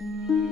Música